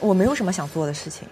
我没有什么想做的事情。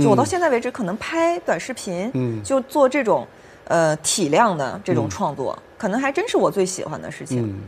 就我到现在为止，可能拍短视频，嗯就做这种呃体量的这种创作，可能还真是我最喜欢的事情。嗯，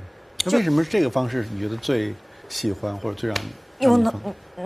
那为什么这个方式你觉得最喜欢或者最让你因为我脑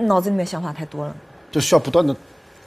脑子里面想法太多了。就需要不断的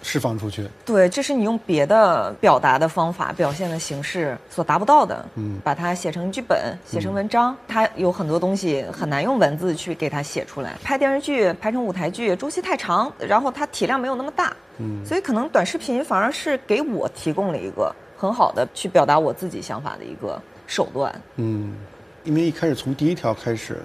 释放出去？对，这是你用别的表达的方法、表现的形式所达不到的。嗯把它写成剧本、写成文章，它有很多东西很难用文字去给它写出来。拍电视剧、拍成舞台剧，周期太长，然后它体量没有那么大，嗯所以可能短视频反而是给我提供了一个很好的去表达我自己想法的一个手段。嗯，因为一开始从第一条开始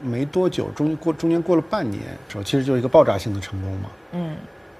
没多久，中间过中间过了半年，时候其实就是一个爆炸性的成功嘛。嗯，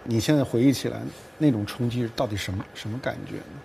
你现在回忆起来，那种冲击到底什么什么感觉呢？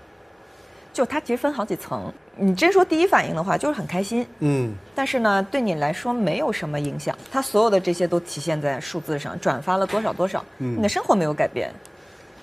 就它其实分好几层。你真说第一反应的话，就是很开心。嗯但是呢，对你来说没有什么影响。它所有的这些都体现在数字上，转发了多少多少，嗯你的生活没有改变。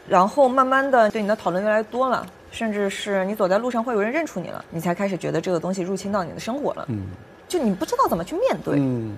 然后慢慢的，对你的讨论越来越多了，甚至是你走在路上会有人认出你了，你才开始觉得这个东西入侵到你的生活了。嗯就你不知道怎么去面对。嗯，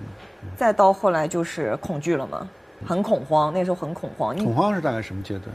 再到后来就是恐惧了嘛，很恐慌，那时候很恐慌。你恐慌是大概什么阶段？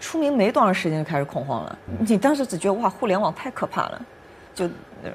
出名没多长时间就开始恐慌了。你当时只觉得哇，互联网太可怕了，就呃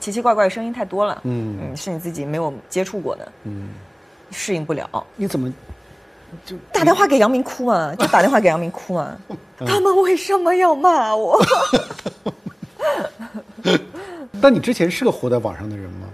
奇奇怪怪的声音太多了，嗯嗯，是你自己没有接触过的，嗯，适应不了。你怎么就打电话给杨明哭嘛，就打电话给杨明哭嘛。他们为什么要骂我？但你之前是个活在网上的人吗？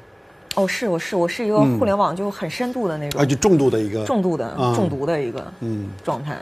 哦，是我是我是一个互联网就很深度的那种啊，就重度的一个重度的啊中毒的一个嗯状态，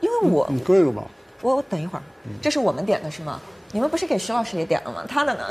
因为我你追了吧？我我等一会儿，这是我们点的是吗？你们不是给徐老师也点了吗？他的呢？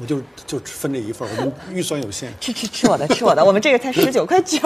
我就就分这一份，我们 预算有限。吃吃吃我的吃我的，我们这个才十九块九。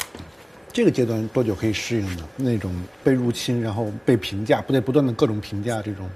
这个阶段多久可以适应呢？那种被入侵，然后被评价，不对，不断的各种评价，这种，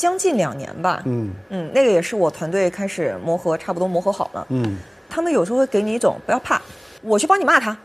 将近两年吧，嗯。嗯，那个也是我团队开始磨合，差不多磨合好了。嗯，他们有时候会给你一种不要怕，我去帮你骂他，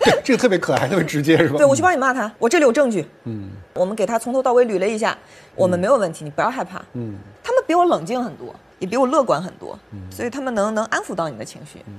对，这个特别可爱，特别直接，是吧？对我去帮你骂他，我这里有证据。嗯。我们给他从头到尾捋了一下，我们没有问题，你不要害怕。嗯。他们比我冷静很多，也比我乐观很多，嗯。所以他们能能安抚到你的情绪。嗯。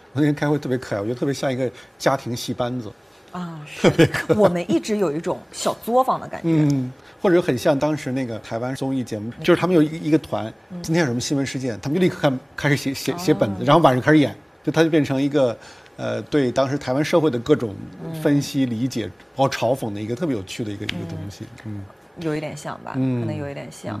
我那天开会特别可爱，我觉得特别像一个家庭戏班子，啊，是，我们一直有一种小作坊的感觉。嗯，或者很像当时那个台湾综艺节目，就是他们有一一个团，今天有什么新闻事件，他们就立刻看开始写写写本子，然后晚上开始演，就它就变成一个。呃，对当时台湾社会的各种分析、理解，包括嘲讽的一个特别有趣的一个一个东西，嗯。有一点像吧，嗯。可能有一点像。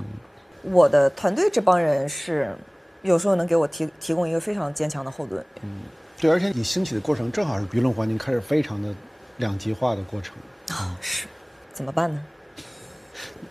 我的团队这帮人是，有时候能给我提提供一个非常坚强的后盾。嗯。对，而且你兴起的过程正好是舆论环境开始非常的两极化的过程，啊，是，怎么办呢？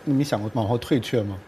你没想过往后退却吗？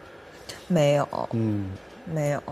没有，嗯。没有，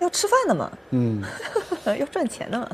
要吃饭的嘛，嗯。要赚钱的嘛。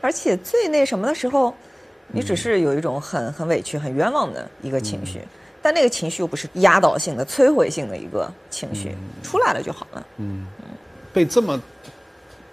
而且最那什么的时候，你只是有一种很很委屈、很冤枉的一个情绪，但那个情绪又不是压倒性的、摧毁性的一个情绪，出来了就好了。嗯，被这么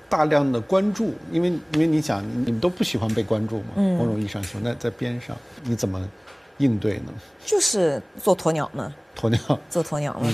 大量的关注，因为因为你想，你们都不喜欢被关注嘛，嗯。某种意义上说，那在边上你怎么应对呢？就是做鸵鸟嘛，鸵鸟，做鸵鸟嘛。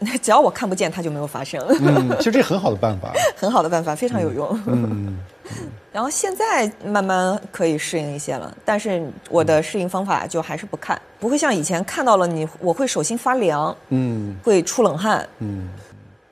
只要我看不见，它就没有发生。嗯，其实这很好的办法，很好的办法，非常有用。嗯 然后现在慢慢可以适应一些了，但是我的适应方法就还是不看，不会像以前看到了你，我会手心发凉，嗯会出冷汗。嗯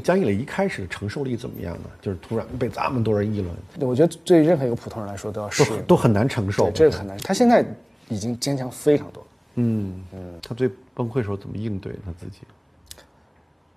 江一磊一开始承受力怎么样呢？就是突然被这么多人议论，对，我觉得对任何一个普通人来说都要适应，都都很难承受对，。这个很难。他现在已经坚强非常多了，嗯嗯，他最崩溃的时候怎么应对他自己？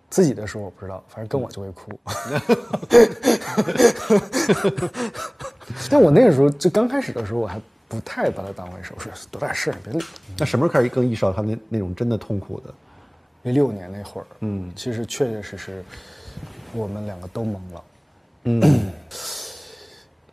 自己的时候我不知道，反正跟我就会哭。但我那个时候就刚开始的时候，我还不太把他当回事，我说多大事儿，别理。那什么时候开始更意识到他那那种真的痛苦的？一六年那会儿，嗯其实确确实实我们两个都懵了。嗯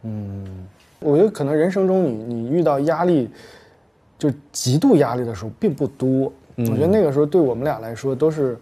嗯，我觉得可能人生中你你遇到压力，就极度压力的时候并不多。我觉得那个时候对我们俩来说都是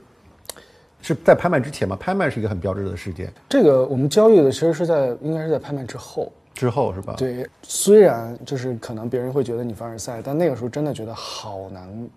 是在拍卖之前嘛？拍卖是一个很标志的事件，这个我们交易的其实是在应该是在拍卖之后。之后是吧？，对，虽然就是可能别人会觉得你凡尔赛，但那个时候真的觉得好难，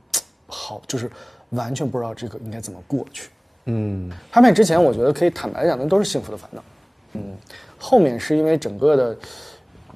好就是完全不知道这个应该怎么过去。嗯拍卖之前，我觉得可以坦白讲，那都是幸福的烦恼。嗯，后面是因为整个的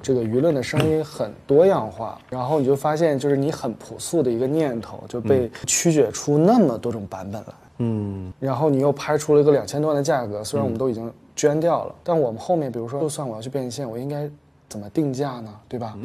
这个舆论的声音很多样化，然后你就发现，就是你很朴素的一个念头就被曲解出那么多种版本来。嗯，然后你又拍出了一个两千多万的价格，虽然我们都已经捐掉了，但我们后面，比如说，就算我要去变现，我应该怎么定价呢？对吧？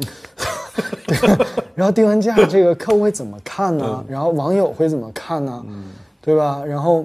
对，然后定完价，这个客户会怎么看呢？然后网友会怎么看呢？对吧？然后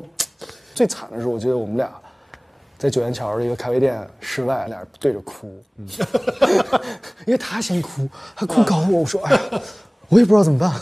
最惨的是，我觉得我们俩在九元桥的一个咖啡店室外，俩人对着哭，因为他先哭，他哭搞我，我说哎呀，我也不知道怎么办。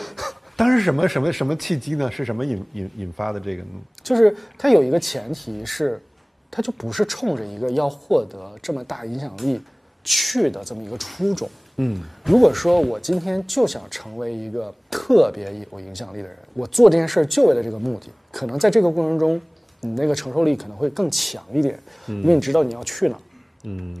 当时什么什么什么契机呢？是什么引引引发的这个呢？就是他有一个前提是，他就不是冲着一个要获得这么大影响力去的这么一个初衷。嗯，如果说我今天就想成为一个特别有影响力的人，我做这件事儿就为了这个目的，可能在这个过程中，你那个承受力可能会更强一点，因为你知道你要去哪儿。嗯，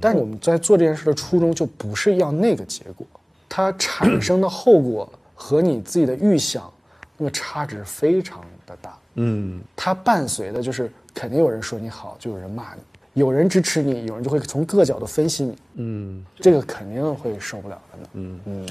但是我们在做这件事的初衷就不是要那个结果，它产生的后果和你自己的预想，那个差值非常的大。嗯，它伴随的就是肯定有人说你好，就有人骂你。有人支持你，有人就会从各角度分析你，嗯，这个肯定会受不了的。呢，嗯。嗯，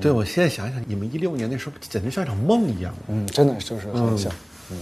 对我现在想想，你们一六年那时候简直像一场梦一样，嗯，真的就是很像，嗯，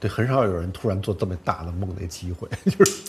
对，很少有人突然做这么大的梦的机会，就是，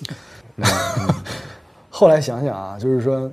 后来想想啊，就是说，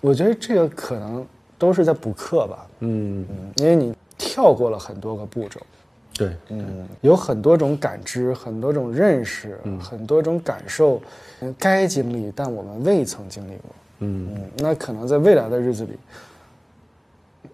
我觉得这个可能都是在补课吧，嗯嗯，因为你跳过了很多个步骤。对，嗯，有很多种感知，很多种认识，很多种感受，嗯，该经历，但我们未曾经历过，嗯嗯，那可能在未来的日子里，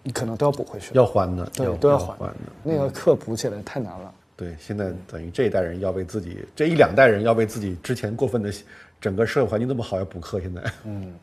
你可能都要补回去，要还的，对，都要还的，那个课补起来太难了。对，现在等于这一代人要为自己，这一两代人要为自己之前过分的整个社会环境这么好要补课，现在，嗯，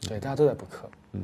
对，大家都在补课，嗯，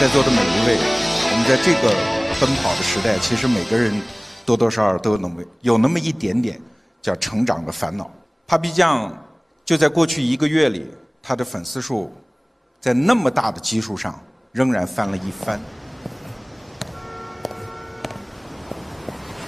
在座的每一位，我们在这个。奔跑的时代，其实每个人多多少少都有那么有那么一点点叫成长的烦恼。Papi 酱就在过去一个月里，他的粉丝数在那么大的基数上仍然翻了一番。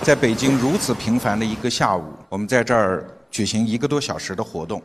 在北京如此平凡的一个下午，我们在这儿举行一个多小时的活动，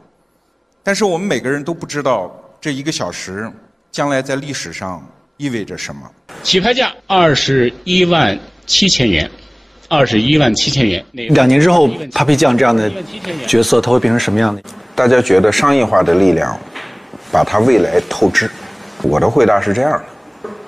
但是我们每个人都不知道这一个小时将来在历史上。意味着什么？起拍价二十一万七千元，二十一万七千元。两年之后，Papi 酱这样的角色，他会变成什么样的？大家觉得商业化的力量把他未来透支。我的回答是这样的：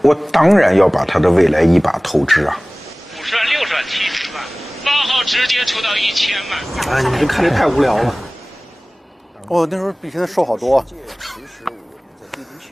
我当然要把他的未来一把透支啊！五十万、六十万、七直接抽到一千万。哎，你们这看着太无聊了。哦，那时候比现在瘦好多。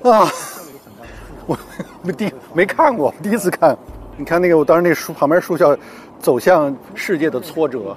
啊。我没第没看过，第一次看。你看那个，我当时那个树旁边书叫“走向世界的挫折”。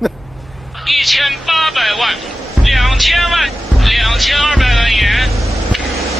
一千八百万，两千万，两千二百万元，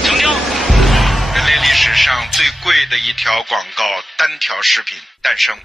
成交。人类历史上最贵的一条广告单条视频诞生。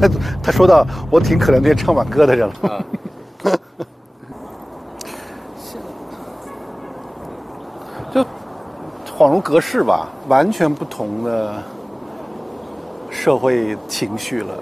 他 他说到我挺可怜那些唱挽歌的人了。就。恍如隔世吧，完全不同的社会情绪了。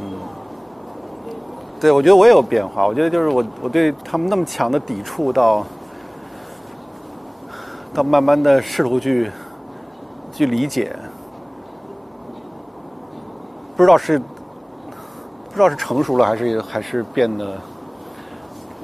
嗯，对，我觉得我也有变化。我觉得就是我，我对他们那么强的抵触，到到慢慢的试图去去理解，不知道是不知道是成熟了，还是还是变得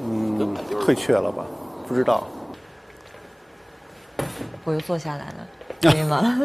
嗯退却了吧？不知道。我又坐下来了，可以吗？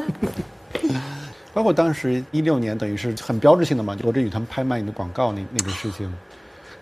包括当时一六年，等于是很标志性的嘛，罗振宇他们拍卖你的广告那那个事情，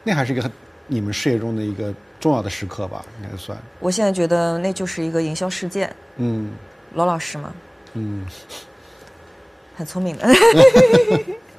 那还是一个很你们事业中的一个重要的时刻吧，应该算。我现在觉得那就是一个营销事件。嗯，罗老师嘛，嗯，很聪明的。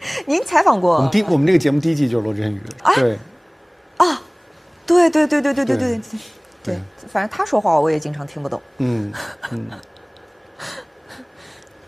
您采访过？我们第我们这个节目第一季就是罗振宇。对。啊，对对对对对对对。对，反正他说话我也经常听不懂。嗯嗯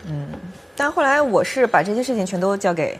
嗯，但后来我是把这些事情全都交给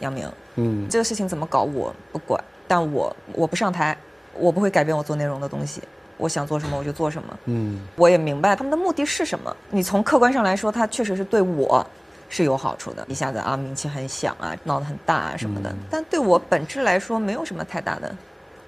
杨明。嗯，这个事情怎么搞我不管，但我我不上台，我不会改变我做内容的东西。我想做什么我就做什么。嗯，我也明白他们的目的是什么。你从客观上来说，他确实是对我是有好处的，一下子啊名气很响啊，闹得很大啊什么的。但对我本质来说，没有什么太大的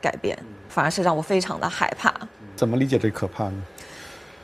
改变，反而是让我非常的害怕。怎么理解这可怕呢？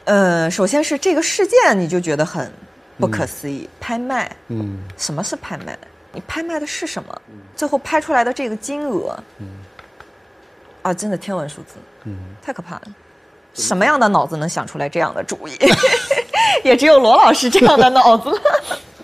呃，首先是这个事件，你就觉得很不可思议。拍卖，嗯什么是拍卖？你拍卖的是什么？最后拍出来的这个金额，嗯啊，真的天文数字，嗯，太可怕了。什么样的脑子能想出来这样的主意？也只有罗老师这样的脑子了。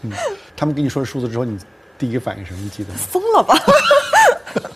他们给你说数字之后，你第一个反应是什么？你记得吗？疯了吧？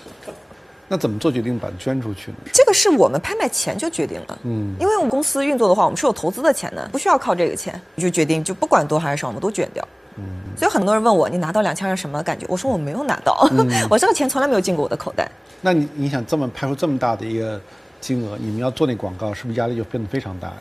那怎么做决定把它捐出去呢？这个是我们拍卖前就决定了，嗯因为我们公司运作的话，我们是有投资的钱的，不需要靠这个钱，就决定就不管多还是少，我们都捐掉。嗯所以很多人问我，你拿到两千是什么感觉？我说我没有拿到，嗯 我这个钱从来没有进过我的口袋。那你你想这么拍出这么大的一个金额，你们要做那广告，是不是压力就变得非常大呀？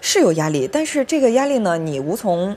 是有压力，但是这个压力呢，你无从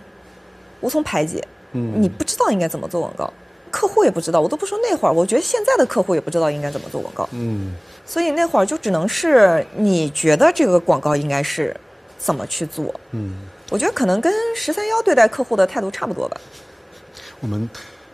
无从排解，嗯你不知道应该怎么做广告，客户也不知道，我都不说那会儿，我觉得现在的客户也不知道应该怎么做广告，嗯所以那会儿就只能是你觉得这个广告应该是怎么去做，嗯，我觉得可能跟十三幺对待客户的态度差不多吧。我们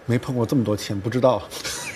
没碰过这么多钱，不知道。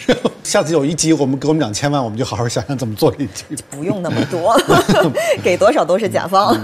下次有一集我们给我们两千万，我们就好好想想怎么做这一集。不用那么多，给多少都是甲方。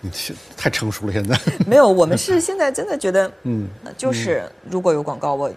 你是太成熟了，现在。没有，我们是现在真的觉得，嗯呃就是如果有广告，我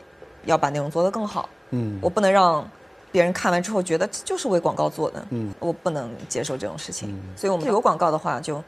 要把内容做得更好。嗯我不能让别人看完之后觉得这就是为广告做的。嗯我不能接受这种事情。所以我们有广告的话就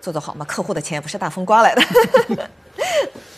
做得好嘛，客户的钱也不是大风刮来的。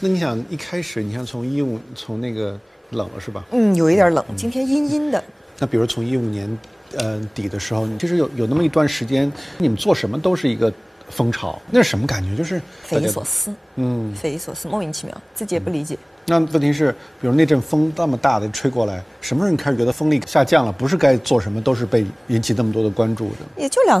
那你想一开始，你像从一五从那个冷了是吧？嗯，有一点冷，今天阴阴的。那比如从一五年，呃底的时候，你其实有有那么一段时间，你们做什么都是一个风潮，那是什么感觉？就是匪夷所。思，嗯，匪夷所思，莫名其妙，自己也不理解。那问题是，比如那阵风那么大的吹过来，什么时候你开始觉得风力下降了？不是该做什么都是被引起那么多的关注的。也就两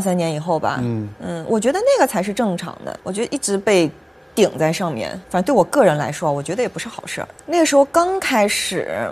三年以后吧。嗯嗯，我觉得那个才是正常的。我觉得一直被顶在上面，反正对我个人来说，我觉得也不是好事儿。那个时候刚开始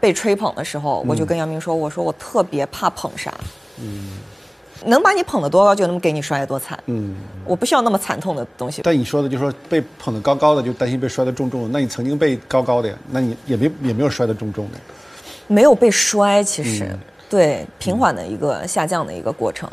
被吹捧的时候，我就跟杨明说：“我说我特别怕捧杀，嗯能把你捧得多高，就能给你摔得多惨。嗯。我不需要那么惨痛的东西。但你说的就是说被捧得高高的，就担心被摔得重重的。那你曾经被高高的呀？那你也没也没有摔得重重的。没有被摔，其实、嗯对平缓的一个下降的一个过程。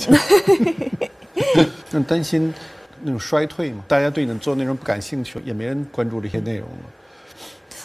那担心那种衰退嘛？大家对你做内容不感兴趣，也没人关注这些内容了。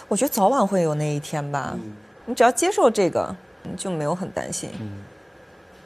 我觉得早晚会有那一天吧。你只要接受这个，你就没有很担心。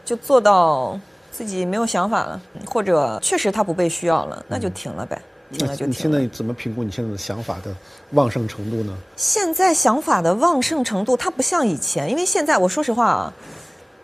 就做到自己没有想法了，或者确实他不被需要了，那就停了呗，停了就停了。你现在怎么评估你现在的想法的旺盛程度呢？现在想法的旺盛程度，它不像以前，因为现在我说实话啊，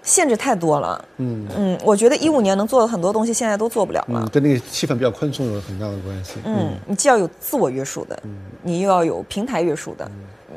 限制太多了。嗯嗯，我觉得一五年能做的很多东西，现在都做不了了。嗯，跟那个气氛比较宽松有很大的关系。嗯，你既要有自我约束的，你又要有平台约束的，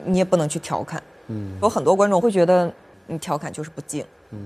你也不能去调侃。嗯有很多观众会觉得你调侃就是不敬，嗯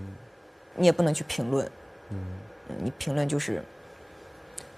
你也不能去评论，嗯，你评论就是，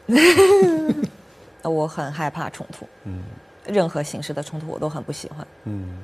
我很害怕冲突，嗯。任何形式的冲突我都很不喜欢，嗯。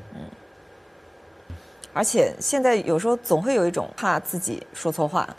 而且现在有时候总会有一种怕自己说错话，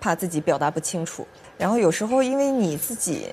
怕自己表达不清楚，然后有时候因为你自己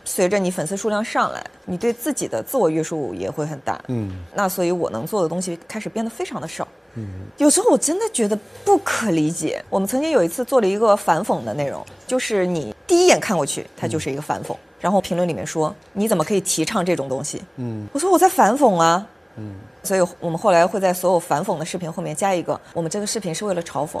随着你粉丝数量上来，你对自己的自我约束也会很大，嗯。那所以我能做的东西开始变得非常的少。嗯有时候我真的觉得不可理解。我们曾经有一次做了一个反讽的内容，就是你第一眼看过去，它就是一个反讽。然后评论里面说你怎么可以提倡这种东西？嗯我说我在反讽啊。嗯所以我们后来会在所有反讽的视频后面加一个，我们这个视频是为了嘲讽，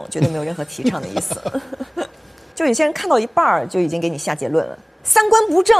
绝对没有任何提倡的意思。就有些人看到一半儿就已经给你下结论了，三观不正。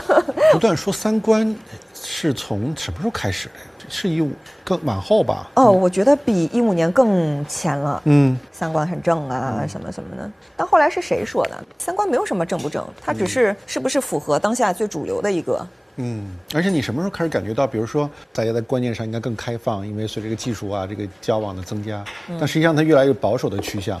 不断说三观是从什么时候开始的呀？是一五更往后吧？哦，我觉得比一五年更前了。嗯三观很正啊，什么什么的。但后来是谁说的？三观没有什么正不正，它只是是不是符合当下最主流的一个。嗯，而且你什么时候开始感觉到，比如说大家在观念上应该更开放，因为随着这个技术啊，这个交往的增加，嗯但实际上它越来越保守的趋向。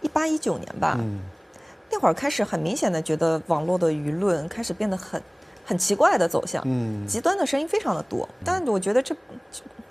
一八一九年吧，嗯那会儿开始很明显的觉得网络的舆论开始变得很很奇怪的走向，嗯极端的声音非常的多。但我觉得这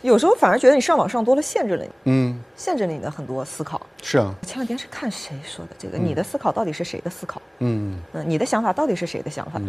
有时候反而觉得你上网上多了，限制了你，嗯，限制了你的很多思考。是啊，前两天是看谁说的这个，你的思考到底是谁的思考？嗯嗯，你的想法到底是谁的想法？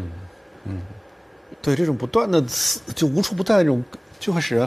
嗯，对，这种不断的思就无处不在的这种，就会使人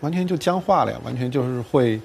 完全就僵化了呀，完全就是会，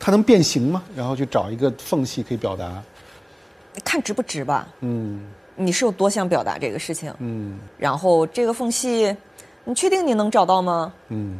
它能变形吗？然后去找一个缝隙可以表达。看值不值吧？嗯你是有多想表达这个事情，嗯，然后这个缝隙，你确定你能找到吗？嗯，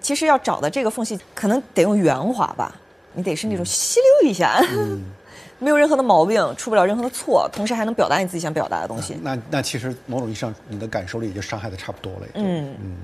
其实要找的这个缝隙，可能得用圆滑吧，你得是那种吸溜一下，没有任何的毛病，出不了任何的错，同时还能表达你自己想表达的东西。那那其实某种意义上，你的感受力已经伤害的差不多了。嗯。嗯。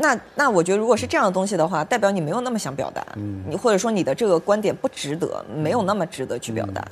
那那我觉得，如果是这样的东西的话，代表你没有那么想表达，嗯。你或者说你的这个观点不值得，没有那么值得去表达。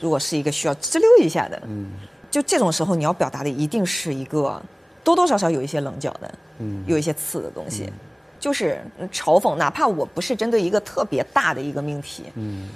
如果是一个需要滋溜一下的，就这种时候，你要表达的一定是一个多多少少有一些棱角的，嗯。有一些刺的东西，就是嘲讽，哪怕我不是针对一个特别大的一个命题，嗯。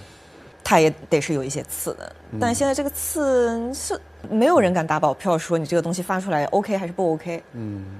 它也得是有一些刺的。但现在这个刺是没有人敢打保票说你这个东西发出来 OK 还是不 OK，嗯，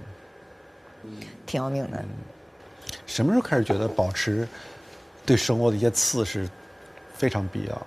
挺要命的。什么时候开始觉得保持对生活的一些刺是非常必要的？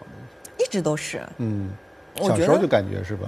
一直都是，嗯，小时候就感觉是吧？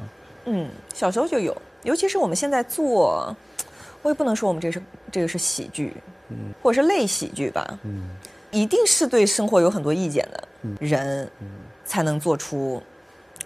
嗯，小时候就有，尤其是我们现在做，我也不能说我们这是这个是喜剧，嗯，或者是类喜剧吧，嗯，一定是对生活有很多意见的人，嗯。才能做出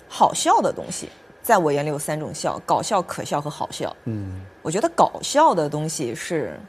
好笑的东西。在我眼里有三种笑：搞笑、可笑和好笑。嗯。我觉得搞笑的东西是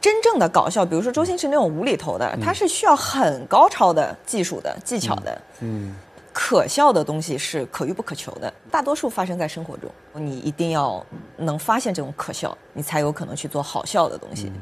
真正的搞笑，比如说周星驰那种无厘头的，它是需要很高超的技术的技巧的。嗯可笑的东西是可遇不可求的，大多数发生在生活中。你一定要能发现这种可笑，你才有可能去做好笑的东西。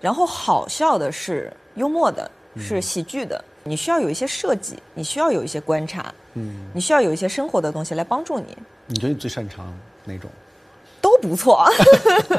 然后好笑的是幽默的，是喜剧的。你需要有一些设计，你需要有一些观察，嗯，你需要有一些生活的东西来帮助你，你觉得你最擅长哪种？都不错，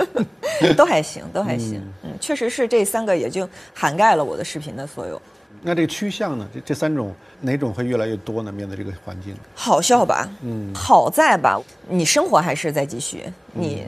都还行，都还行。嗯，确实是这三个也就涵盖了我的视频的所有。那这个趋向呢？这这三种哪种会越来越多呢？面对这个环境，好笑吧？嗯好在吧，你生活还是在继续，你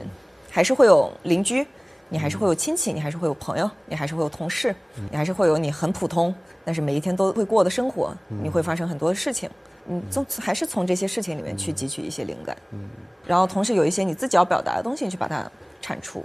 还是会有邻居，你还是会有亲戚，你还是会有朋友，你还是会有同事，你还是会有你很普通，但是每一天都会过的生活，你会发生很多的事情，你从还是从这些事情里面去汲取一些灵感，嗯然后同时有一些你自己要表达的东西，你去把它产出。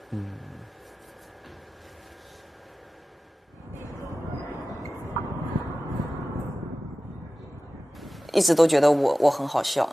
一直都觉得我我很好笑，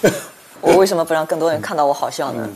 我为什么不让更多人看到我好笑呢？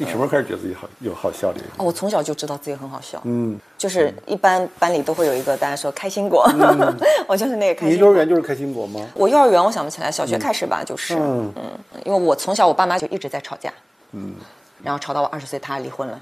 你什么时候开始觉得自己好有好笑的？哦，我从小就知道自己很好笑，嗯，就是一般班里都会有一个大家说开心果，我就是那个开心果。你幼儿园就是开心果吗？我幼儿园我想不起来，小学开始吧，就是，嗯。嗯，因为我从小我爸妈就一直在吵架，嗯，然后吵到我二十岁，他离婚了。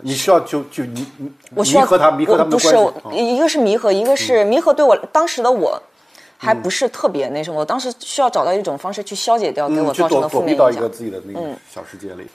你需要就就你你我需要弥合他弥合他们的我不是，一个是弥合，一个是弥合对我当时的我。还不是特别那什么，我当时需要找到一种方式去消解掉给我造成的负躲躲避到一面影响。个自己的那个嗯小世界里。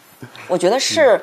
我觉得是，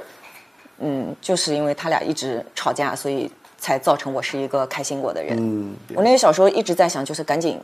嗯，就是因为他俩一直吵架，所以才造成我是一个开心果的人。嗯，我那个小时候一直在想，就是赶紧，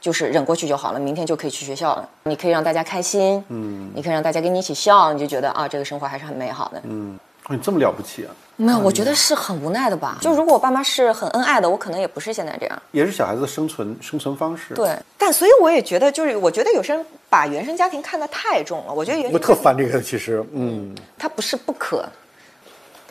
就是忍过去就好了，明天就可以去学校了。你可以让大家开心，嗯，你可以让大家跟你一起笑，你就觉得啊，这个生活还是很美好的。嗯，哦你这么了不起啊！没有，我觉得是很无奈的吧。就如果我爸妈是很恩爱的，我可能也不是现在这样。也是小孩子的生存生存方式。，对，但所以我也觉得，就是我觉得有些人把原生家庭看得太重了。我觉得原我特生家庭烦这个，其实，嗯，他不是不可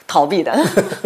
逃避的，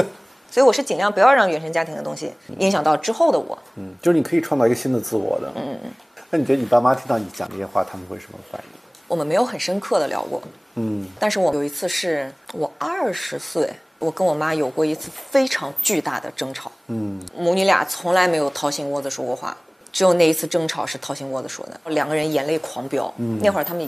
所以我是尽量不要让原生家庭的东西影响到之后的我。嗯，就是你可以创造一个新的自我的。嗯嗯。那你觉得你爸妈听到你讲这些话，他们会什么反应？我们没有很深刻的聊过，嗯但是我有一次是我二十岁，我跟我妈有过一次非常巨大的争吵，嗯母女俩从来没有掏心窝子说过话，只有那一次争吵是掏心窝子说的，两个人眼泪狂飙。嗯那会儿他们已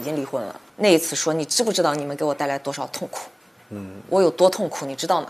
经离婚了，那一次说你知不知道你们给我带来多少痛苦？嗯我有多痛苦，你知道吗？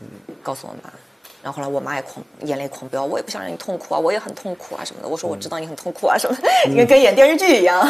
嗯告诉我妈。然后后来我妈也狂眼泪狂飙，我也不想让你痛苦啊，我也很痛苦啊什么的。我说我知道你很痛苦啊什么的，你跟跟演电视剧一样。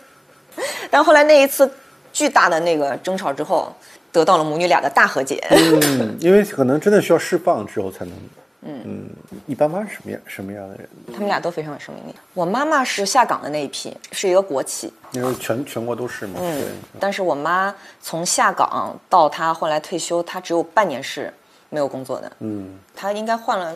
但后来那一次巨大的那个争吵之后，得到了母女俩的大和解。嗯，因为可能真的需要释放之后才能。嗯你爸妈是什么样什么样的人？他们俩都非常有生命力。我妈妈是下岗的那一批，是一个国企，那时候全全国都是嘛。对。但是我妈从下岗到她后来退休，她只有半年是没有工作的。嗯她应该换了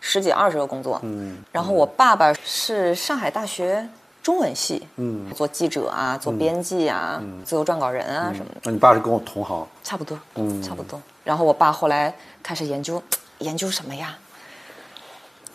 十几二十个工作。嗯然后我爸爸是上海大学中文系，嗯做记者啊，做编辑啊，自由撰稿人啊什么的，那你爸是跟我同行。差不多，嗯差不多。然后我爸后来开始研究，研究什么呀？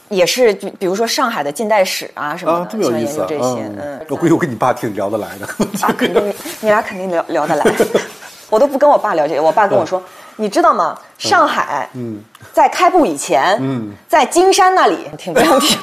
也是比比如说上海的近代史啊什么啊，的！喜欢研究这些，嗯，我估计我跟你爸挺聊得来的。啊，肯定你俩肯定聊聊得来，我都不跟我爸聊这个，我爸跟我说，你知道吗？上海，嗯，在开埠以前，嗯，在金山那里，挺不要听。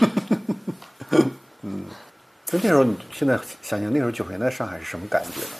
就那时候，你现在想想那时候九十年代上海是什么感觉呢？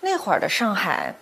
那会儿的上海，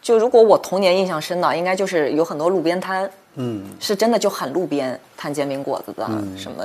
就如果我童年印象深的，应该就是有很多路边摊，嗯，是真的就很路边摊煎饼果子的，什么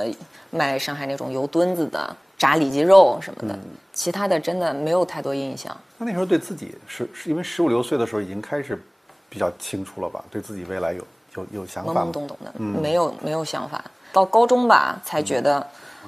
卖上海那种油墩子的，炸里脊肉什么的，其他的真的没有太多印象。那那时候对自己是是因为十五六岁的时候已经开始比较清楚了吧？对自己未来有有有想法懵？懵懂懂的，没有没有想法。到高中吧，才觉得、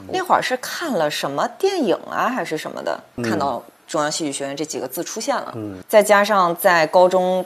那会儿是看了什么电影啊，还是什么的，看到中央戏剧学院这几个字出现了，再加上在高中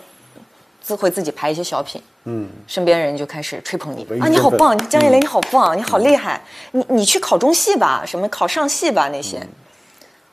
自会自己排一些小品，嗯，身边人就开始吹捧你啊，你好棒，你张艺雷你好棒，你好厉害，你你去考中戏吧，什么考上戏吧那些，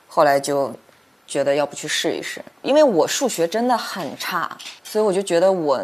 后来就觉得要不去试一试，因为我数学真的很差，所以我就觉得我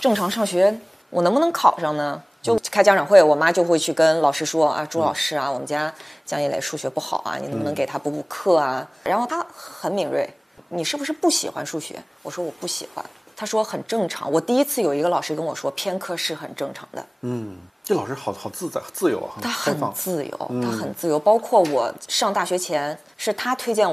正常上学，我能不能考上呢？就开家长会，我妈就会去跟老师说啊，朱老师啊，我们家江一磊数学不好啊，你能不能给他补补课啊？然后他很敏锐，你是不是不喜欢数学？我说我不喜欢。他说很正常。我第一次有一个老师跟我说，偏科是很正常的。嗯，这老师好好自在自由啊，他很。自由，他很自由。包括我上大学前，是他推荐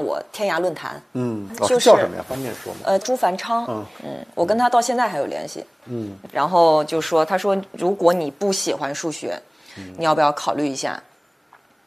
我天涯论坛。嗯，就是叫什么呀？方便说吗？呃，朱凡昌，嗯嗯，我跟他到现在还有联系，嗯，然后就说，他说如果你不喜欢数学，嗯你要不要考虑一下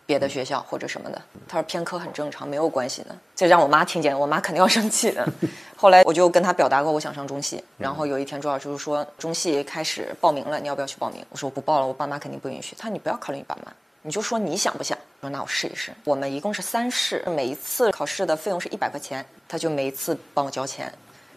别的学校或者什么的？他说偏科很正常，没有关系的。这让我妈听见，我妈肯定要生气的。后来我就跟他表达过我想上中戏，然后有一天朱老师就说中戏开始报名了，你要不要去报名？我说我不报了，我爸妈肯定不允许。他说你不要考虑你爸妈。你就说你想不想？我说那我试一试。我们一共是三试，每一次考试的费用是一百块钱，他就每一次帮我交钱，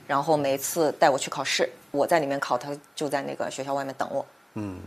然后每一次带我去考试，我在里面考，他就在那个学校外面等我。嗯，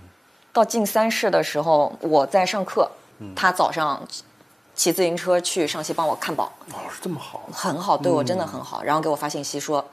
到进三试的时候，我在上课，他早上骑骑自行车去上戏帮我看保，老师这么好，很好，对我真的很好。然后给我发信息说：“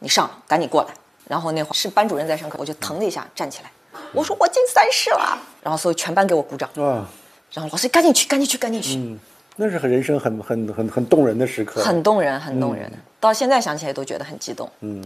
你上，赶紧过来。”然后那会儿是班主任在上课，我就腾的一下站起来，我说我进三试了。然后所以全班给我鼓掌，啊，然后老师赶紧去，赶紧去，赶紧去，嗯，那是很人生很很很很动人的时刻。很动人，很动人。到现在想起来都觉得很激动。嗯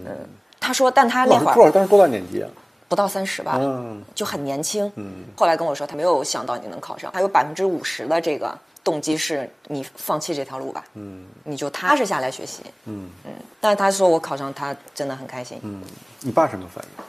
他说，但他那会儿当时多大年纪啊？不到三十吧，嗯就很年轻。嗯后来跟我说，他没有想到你能考上，还有百分之五十的这个动机是你放弃这条路吧，嗯，你就踏实下来学习，嗯嗯。但是他说我考上，他真的很开心。嗯，你爸什么反应？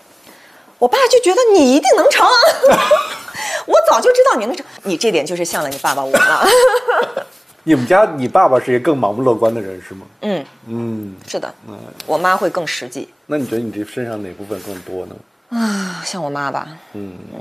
我爸就觉得你一定能成，我早就知道你能成，你这点就是像了你爸爸我了。你们家你爸爸是一个更盲目乐观的人是吗？嗯，嗯，是的，嗯我妈会更实际那你觉得你这身上哪部分更多呢？啊，像我妈吧，嗯嗯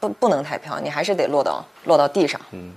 不不能太飘，你还是得落到落到地上，嗯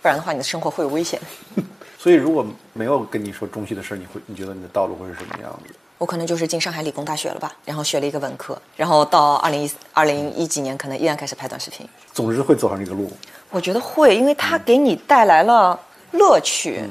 不然的话你的生活会有危险。所以如果没有跟你说中戏的事儿，你会你觉得你的道路会是什么样子？我可能就是进上海理工大学了吧，然后学了一个文科，然后到二零一二零一几年可能依然开始拍短视频。总之会走上这个路。我觉得会，因为它给你带来了乐趣，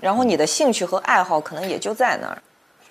然后你的兴趣和爱好可能也就在那儿。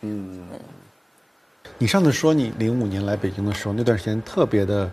嗯，你上次说你零五年来北京的时候，那段时间特别的，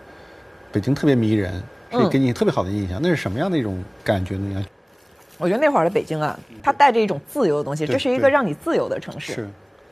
北京特别迷人，嗯是给你特别好的印象。那是什么样的一种感觉呢？我觉得那会儿的北京啊，它带着一种自由的东西，这是一个让你自由的城市。是，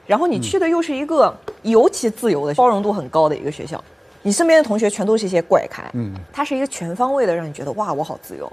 然后你去的又是一个尤其自由的、包容度很高的一个学校，你身边的同学全都是一些怪咖，嗯，它是一个全方位的让你觉得哇，我好自由。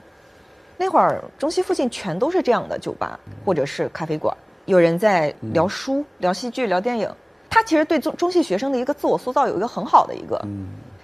那会儿中西附近全都是这样的酒吧或者是咖啡馆，有人在聊书、聊戏剧、聊电影。它其实对中中戏学生的一个自我塑造有一个很好的一个，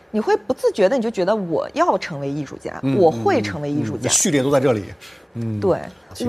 你会不自觉的你就觉得我要成为艺术家，我会成为艺术家。序列都在这里。嗯，对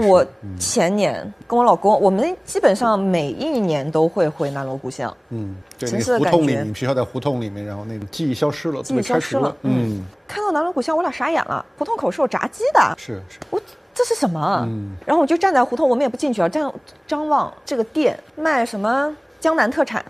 我前年跟我老公，我们基本上每一年都会回南锣鼓巷。嗯，对，城那市的感觉胡同里面，你们学校在胡同里面，然后那个记忆消失了，记忆消失了。嗯，看到南锣鼓巷，我俩傻眼了。胡同口是有炸鸡的，是是，我这是什么啊？嗯然后我就站在胡同，我们也不进去啊，站张望这个店卖什么江南特产。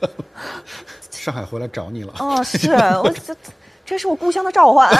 上海回来找你了。哦，是我这这是我故乡的召唤。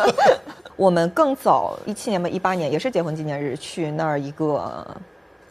我们更早一七年吧，一八年也是结婚纪念日，去那儿一个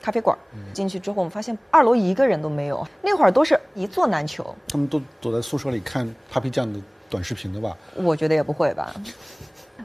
咖啡馆，进去之后我们发现二楼一个人都没有，那会儿都是一座难求。他们都躲在宿舍里看 Papi 酱的短视频的吧？我觉得也不会吧。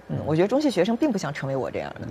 嗯，我觉得中戏学生并不想成为我这样的。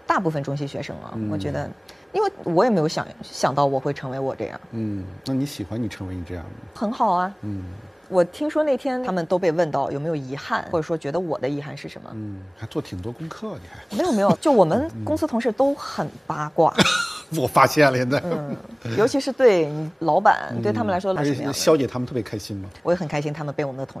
大部分中戏学生啊，我觉得，因为我也没有想想到我会成为我这样。嗯，那你喜欢你成为你这样吗？很好啊。嗯我听说那天他们都被问到有没有遗憾，或者说觉得我的遗憾是什么？嗯，还做挺多功课，你还。没有没 有，就我们公司同事都很八卦，我发现了，现在。嗯，尤其是对你老板，对他们来说而且？肖姐他们特别开心吗。我也很开心，他们被我们的同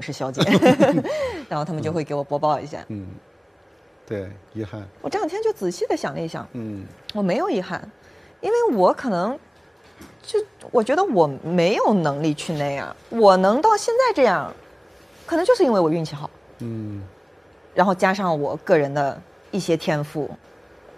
事消解，然后他们就会给我播报一下。嗯，对，遗憾。我这两天就仔细的想了一想，嗯我没有遗憾，因为我可能就我觉得我没有能力去那样，我能到现在这样，可能就是因为我运气好，嗯然后加上我个人的一些天赋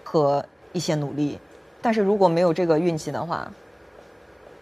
和一些努力。但是如果没有这个运气的话，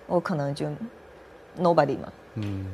我可能就 nobody 嘛。嗯，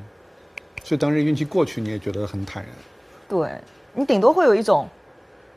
所以当这运气过去，你也觉得很坦然。对你顶多会有一种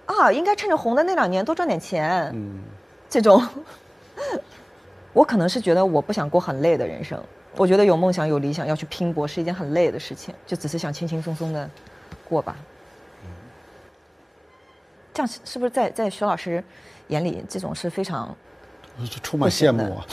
啊，应该趁着红的那两年多赚点钱，嗯这种。我可能是觉得我不想过很累的人生，我觉得有梦想有理想要去拼搏是一件很累的事情，就只是想轻轻松松的过吧。这样是是不是在在徐老师眼里，这种是非常充满羡慕啊！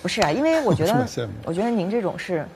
不是啊？因为我觉 得我觉得您这种是，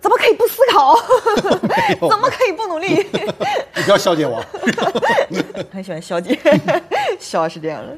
怎么可以不思考？怎么可以不努力？你不要消解我，很喜欢消解，笑是这样的。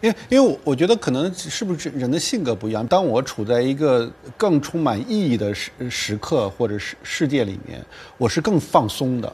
因为因为我我觉得可能是不是人的性格不一样。当我处在一个更充满意义的时时刻或者是世界里面，我是更放松的。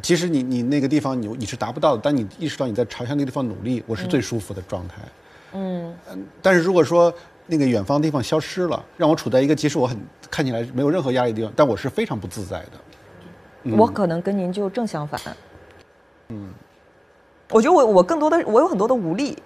其实你你那个地方你你是达不到的，但你意识到你在朝向那个地方努力，我是最舒服的状态。嗯嗯，但是如果说那个远方的地方消失了，让我处在一个其实我很看起来没有任何压力的地方，但我是非常不自在的。嗯。我可能跟您就正相反。嗯，我觉得我我更多的我有很多的无力，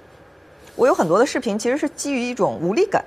我有很多的视频其实是基于一种无力感，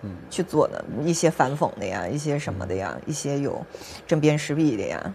嗯，去做的一些反讽的呀，一些什么的呀，一些有针砭时弊的呀，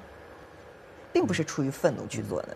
并不是出于愤怒去做的，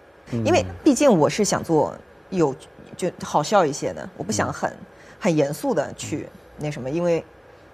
因为毕竟我是想做有就好笑一些的，我不想很很严肃的去那什么，因为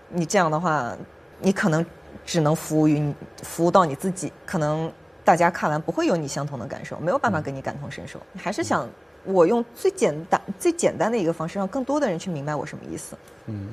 你这样的话，你可能只能服务于你，服务到你自己，可能大家看完不会有你相同的感受，没有办法跟你感同身受。你还是想我用最简单、最简单的一个方式，让更多的人去明白我什么意思。嗯，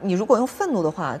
你如果用愤怒的话，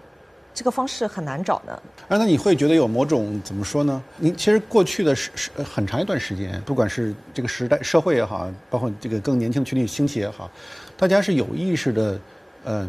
这个方式很难找的。啊，那你会觉得有某种怎么说呢？你其实过去的时时很长一段时间，不管是这个时代社会也好，包括这个更年轻的群体兴起也好，大家是有意识的，呃，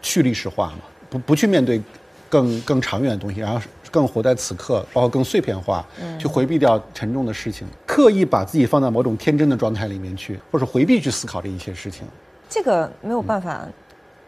去历史化嘛，不不去面对更更长远的东西，然后更活在此刻，包括更碎片化，去回避掉沉重的事情，刻意把自己放在某种天真的状态里面去，或者回避去思考这一切事情。这个没有办法，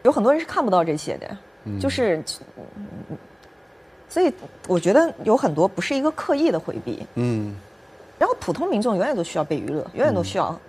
有很多人是看不到这些的，就是，嗯所以我觉得有很多不是一个刻意的回避，嗯。然后普通民众永远都需要被娱乐，永远都需要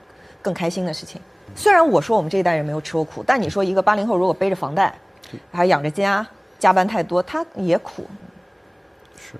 更开心的事情。虽然我说我们这一代人没有吃过苦，但你说一个八零后如果背着房贷，还养着家，加班太多，他也苦。是，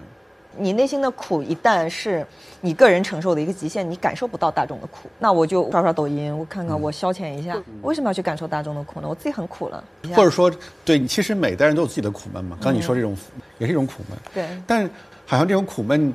你内心的苦一旦是你个人承受的一个极限，你感受不到大众的苦，那我就刷刷抖音，我看看我消遣一下。为什么要去感受大众的苦呢？我自己很苦了。或者说，对，其实每代人都有自己的苦闷嘛。刚你说这种也是一种苦闷，对但好像这种苦闷，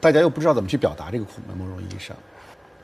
大家又不知道怎么去表达这个苦闷。某种意义上，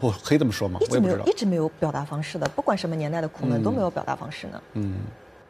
我可以这么说吗？一？直我也不知道。没有一。直没有表达方式的，不管什么年代的苦闷、都没有表达方式呢。嗯。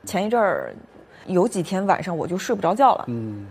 前一阵儿有几天晚上我就睡不着觉了，嗯。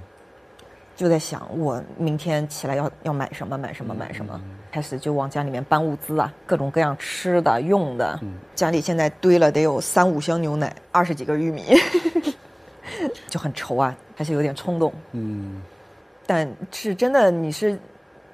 就在想我明天起来要要买什么买什么买什么，开始就往家里面搬物资啊，各种各样吃的用的，家里现在堆了得有三五箱牛奶，二十几根玉米，就很愁啊，还是有点冲动，嗯，但是真的你是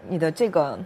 你的这个。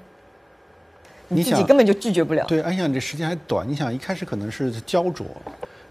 你想自己根本就拒绝不了。对，而且，你这时间还短。你想一开始可能是焦灼，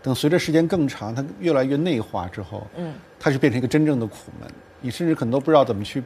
等随着时间更长，它越来越内化之后，嗯，它就变成一个真正的苦闷。你甚至可能都不知道怎么去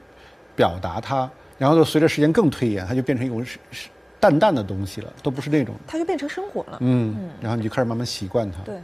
表达它，然后就随着时间更推演，它就变成一种是是淡淡的东西了，都不是那种，它就变成生活了。嗯，然后你就开始慢慢习惯它。对，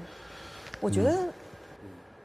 我觉得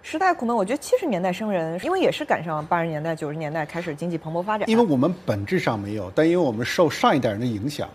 时代苦闷，我觉得七十年代生人，因为也是赶上八十年代、九十年代开始经济蓬勃发展，因为我们本质上没有，但因为我们受上一代人的影响，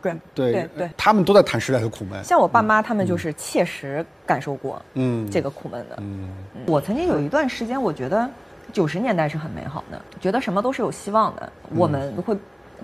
对对对对，他们都在谈时代的苦闷。像我爸妈他们就是切实感受过嗯。这个苦闷的。嗯。我曾经有一段时间，我觉得九十年代是很美好的，觉得什么都是有希望的，我们会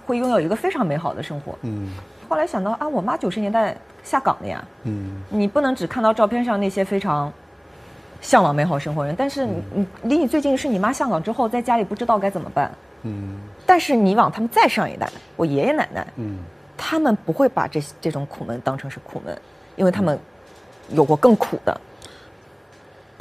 会拥有一个非常美好的生活。嗯。后来想到啊，我妈九十年代下岗的呀，嗯。你不能只看到照片上那些非常向往美好生活的人，但是你你离你最近是你妈下岗之后，在家里不知道该怎么办。嗯。但是你往他们再上一代，我爷爷奶奶，嗯他们不会把这这种苦闷当成是苦闷，因为他们有过更苦的。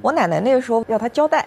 我奶奶那个时候要他交代，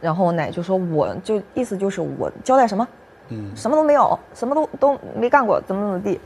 然后我奶就说，我就意思就是我交代什么，嗯什么都没有，什么都都没干过，怎么怎么地。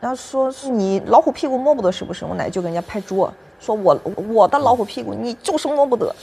然后说是你老虎屁股摸不得是不是？我奶就跟人家拍桌，说我我的老虎屁股你就是摸不得。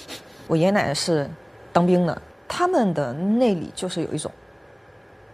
我爷爷奶奶是当兵的，他们的内里就是有一种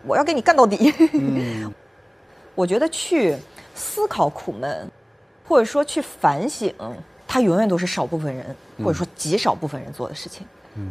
我要给你干到底。嗯。我觉得去思考苦闷，或者说去反省，它永远都是少部分人，或者说极少部分人做的事情。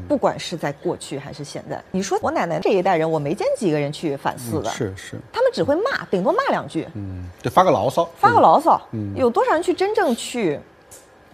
不管是在过去还是现在，你说我奶奶这一代人，我没见几个人去反思的，是是，他们只会骂，顶多骂两句，嗯，对，发个牢骚，发个牢骚。嗯。有多少人去真正去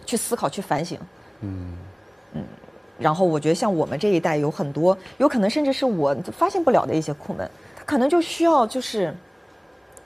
去思考、去反省？嗯。然后我觉得像我们这一代有很多，有可能甚至是我发现不了的一些苦闷，他可能就需要就是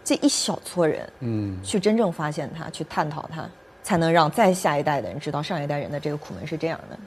这一小撮人嗯。去真正发现它，去探讨它，才能让再下一代的人知道上一代人的这个苦闷是这样的。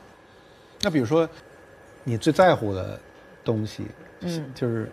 那比如说，你最在乎的东西，嗯。就是，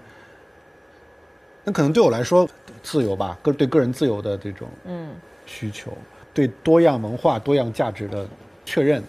那可能对我来说，自由吧，个对个人自由的这种嗯。需求，对多样文化、多样价值的确认，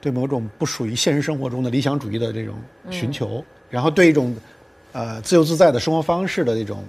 对某种不属于现实生活中的理想主义的这种寻求，然后对一种呃自由自在的生活方式的这种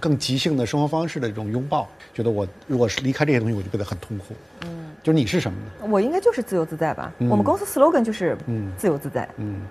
更即兴的生活方式的这种拥抱，觉得我如果是离开这些东西，我就变得很痛苦。嗯，就是你是什么呢？我应该就是自由自在吧。嗯我们公司 slogan 就是嗯自由自在，嗯，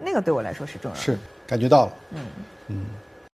那个对我来说是重要的。是感觉到了。嗯嗯